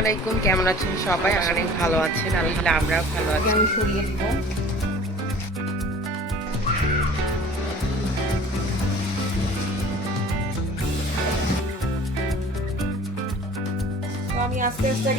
আলাইকুম কেমন আছেন সবাই? অনেক ভালো আছেন আলহামদুলিল্লাহ আমরাও ভালো আছি। আমি সরিয়ে দিব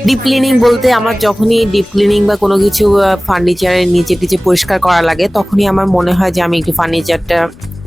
ডিপ ক্লিনিং বলতে আমার যখনই ডিপ ক্লিনিং বা কোনো কিছু ফার্নিচারের নিচে টিচে পরিষ্কার করা লাগে তখনই আমার মনে হয় যে আমি একটু ফার্নিচারটা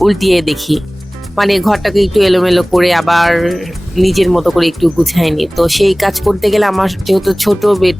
উল্টিয়ে দেখি। মানে ঘরটাকে একটু এলোমেলো করে আবার নিজের মতো করে একটু গুছাই নি। তো সেই কাজ করতে গেলে আমার যেহেতু ছোট বেড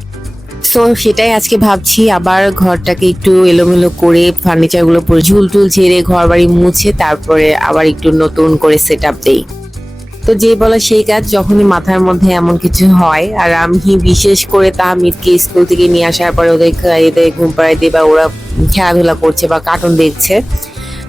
সো সেটাই আজকে ভাবছি আবার ঘরটাকে একটু এলোমেলো করে ফার্নিচারগুলো পরে ঝুল টুল ঝেড়ে ঘর বাড়ি মুছে তারপরে আবার একটু নতুন করে সেট আপ দেই। তো যে বলা সেই কাজ, যখনই মাথার মধ্যে এমন কিছু হয়, আর আমি বিশেষ করে তাহমিদকে স্কুল থেকে নিয়ে আসার পরে ওদের খাইয়ে ঘুম পাড়াই দিয়ে বা ওরা খেলাধুলা করছে বা কার্টুন দেখছে,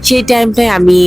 সেই টাইমটায় আমি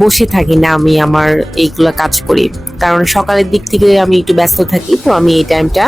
বসে থাকি না, আমি আমার এইগুলো কাজ করি। কারণ সকালের দিক থেকে আমি একটু ব্যস্ত থাকি, তো আমি এই টাইমটা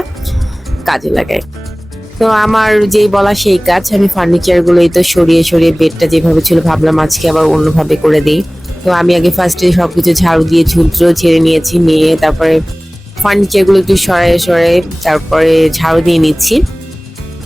কাজে লাগাই। তো আমার যেই বলা সেই কাজ, আমি ফার্নিচার গুলোই তো সরিয়ে সরিয়ে বেডটা যেভাবে ছিল ভাবলাম আজকে আবার অন্যভাবে করে দিই। তো আমি আগে ফার্স্টে সবকিছু ঝাড়ু দিয়ে ঝুলঝুলো ছেড়ে নিয়েছি, নিয়ে তারপরে ফার্নিচারগুলো একটু সরাই সরাই তারপরে ঝাড়ু দিয়ে নিচ্ছি।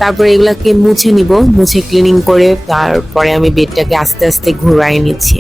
তারপরে এগুলাকে মুছে নিব, মুছে ক্লিনিং করে তারপরে আমি বেডটাকে আস্তে আস্তে ঘুরাই নিচ্ছি।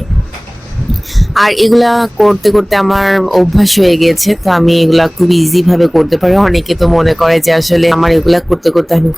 আর এগুলা করতে করতে আমার অভ্যাস হয়ে গেছে, তো আমি এগুলা খুব ইজি ভাবে করতে পারি। অনেকে তো মনে করে যে আসলে আমার এগুলা করতে করতে আমি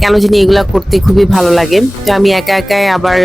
কেন জানি এগুলা করতে খুবই ভালো লাগে। তো আমি একা একাই আবার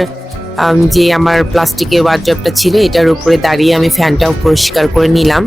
যে আমার প্লাস্টিকের ওয়ার্ড্রপটা ছিল, এটার উপরে দাঁড়িয়ে আমি ফ্যানটাও পরিষ্কার করে নিলাম।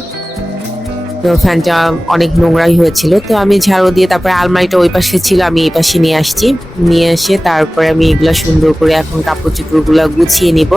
তো ফ্যানটা অনেক নোংরাই হয়েছিল, তো আমি ঝাড়ু দিয়ে তারপরে আলমারিটা ওই পাশে ছিল, আমি এই পাশে নিয়ে আসছি। নিয়ে এসে তারপরে আমি এগুলা সুন্দর করে এখন কাপড় চোপড়গুলো গুছিয়ে নিব।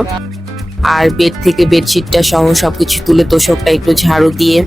আর বেড থেকে বেডশিটটা সহ সবকিছু তুলে তোষকটা একটু ঝাড়ু দিয়ে,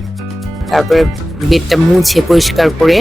তারপরে বেডটা মুছে পরিষ্কার করে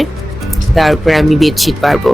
তারপরে আমি বেডশিট পারব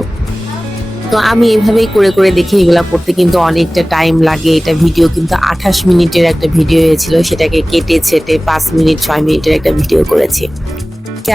তো আমি এভাবেই করে করে দেখি এগুলো করতে কিন্তু অনেকটা টাইম লাগে। এটা ভিডিও কিন্তু আঠাশ মিনিটের একটা ভিডিও হয়েছিল, সেটাকে কেটে ছেটে পাঁচ মিনিট, ছয় মিনিটের একটা ভিডিও করেছি।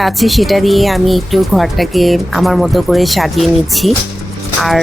আছে সেটা দিয়ে আমি একটু ঘরটাকে আমার মতো করে সাজিয়ে নিচ্ছি। আর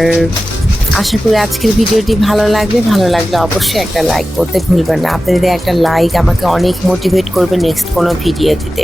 আশা করি আজকের ভিডিওটি ভালো লাগবে। ভালো লাগলে অবশ্যই একটা লাইক করতে ভুলবেন না। আপনাদের একটা লাইক আমাকে অনেক মোটিভেট করবে নেক্সট কোনো ভিডিও দিতে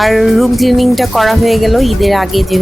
আর রুম ক্লিনিংটা করা হয়ে গেল। ঈদের আগে যে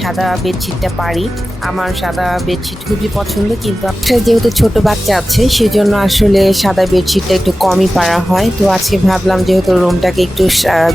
সাদা বেডশিটটা পারি। আমার সাদা বেডশিট খুবই পছন্দ, কিন্তু একটা যেহেতু ছোট বাচ্চা আছে, সেজন্য আসলে সাদা বেডশিটটা একটু কমই পারা হয়। তো আজকে ভাবলাম যেহেতু রুমটাকে একটু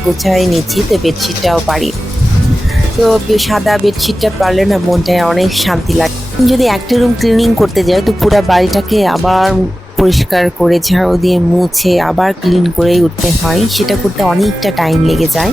গুছাই নিচ্ছি, তো বেডশিটটাও পারি। তো সাদা বেডশিটটা পারলে না মনটায় অনেক শান্তি লাগে। যদি একটা রুম ক্লিনিং করতে যাই, তো পুরো বাড়িটাকে আবার পরিষ্কার করে ঝাড়ু দিয়ে মুছে আবার ক্লিন করেই উঠতে হয়। সেটা করতে অনেকটা টাইম লেগে যায়।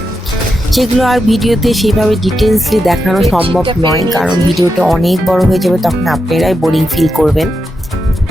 সেগুলো আর ভিডিওতে সেইভাবে ডিটেলসলি দেখানো সম্ভব নয়, কারণ ভিডিওটা অনেক বড় হয়ে যাবে তখন আপনারাই বোরিং ফিল করবেন।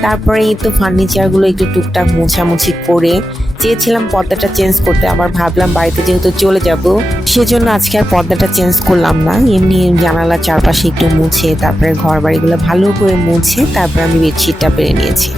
তারপরে এই তো ফার্নিচারগুলো একটু টুকটাক মোছামুছি করে চেয়েছিলাম পর্দাটা চেঞ্জ করতে, আবার ভাবলাম বাড়িতে যেহেতু চলে যাব, সেজন্য আজকে আর পর্দাটা চেঞ্জ করলাম না। এমনি জানালার চারপাশে একটু মুছে, তারপরে ঘর বাড়িগুলো ভালো করে মুছে, তারপরে আমি বেডশিটটা পেরে নিয়েছি।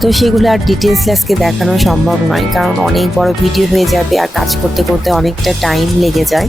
তো সেগুলো আর ডিটেলসলি আজকে দেখানো সম্ভব নয়, কারণ অনেক বড় ভিডিও হয়ে যাবে আর কাজ করতে করতে অনেকটা টাইম লেগে যায়।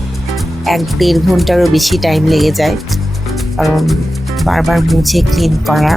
এক দেড় ঘন্টারও বেশি টাইম লেগে যায়, কারণ বারবার মুছে ক্লিন করা।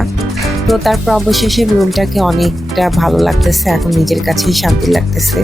তো তারপর অবশেষে রুমটাকে অনেকটা ভালো লাগতেছে, এখন নিজের কাছেই শান্তি লাগতেছে।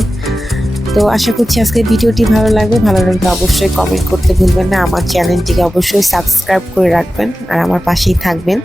তো আশা করছি আজকে ভিডিওটি ভালো লাগবে, ভালো লাগলে অবশ্যই কমেন্ট করতে ভুলবেন না। আমার চ্যানেলটিকে অবশ্যই সাবস্ক্রাইব করে রাখবেন আর আমার পাশেই থাকবেন।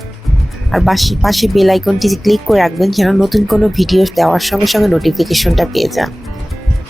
আর পাশে পাশে বেল আইকনটি ক্লিক করে রাখবেন যেন নতুন কোনো ভিডিও দেওয়ার সঙ্গে সঙ্গে নোটিফিকেশনটা পেয়ে যান।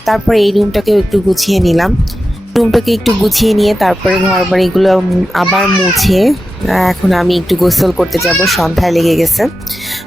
তারপরে এই রুমটাকেও একটু গুছিয়ে নিলাম। রুমটাকে একটু গুছিয়ে নিয়ে তারপরে ঘর বাড়িগুলো আবার মুছে এখন আমি একটু গোসল করতে যাব। সন্ধ্যায় লেগে গেছে।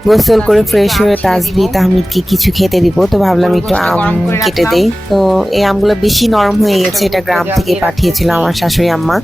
গোসল করে ফ্রেশ হয়ে তাজবি তাহমিদকে কিছু খেতে দিব। তো ভাবলাম একটু আম কেটে দেই। তো এই আমগুলো বেশি নরম হয়ে গেছে এটা গ্রাম থেকে পাঠিয়েছিল আমার শাশুড়ি আম্মা।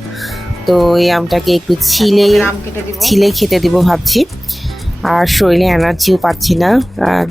তো এই আমটাকে একটু ছিলে ছিলে খেতে দিব ভাবছি। আর শরীরে এনার্জিও পাচ্ছি না।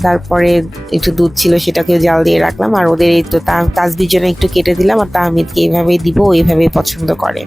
তারপরে একটু দুধ ছিল সেটাকে জাল দিয়ে রাখলাম। আর ওদের এই তো তা- তাসবির জন্য একটু কেটে দিলাম আর তাহমিদকে এইভাবেই দিব এইভাবেই পছন্দ করে।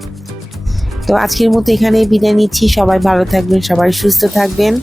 তো আজকের মতো এখানে বিদায় নিচ্ছি। সবাই ভালো থাকবেন, সবাই সুস্থ থাকবেন।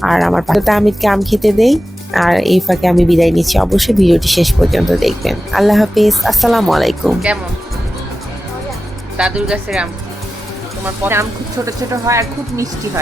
আর আমার তাহমিদকে আম খেতে দেই। আর এই ফাঁকে আমি বিদায় নিচ্ছি। অবশ্যই ভিডিওটি শেষ পর্যন্ত দেখবেন। আল্লাহ হাফিজ। আসসালামু আলাইকুম। কেমন? দাদুর গাছের আম। তোমার আম খুব ছোট ছোট হয় আর খুব মিষ্টি হয়।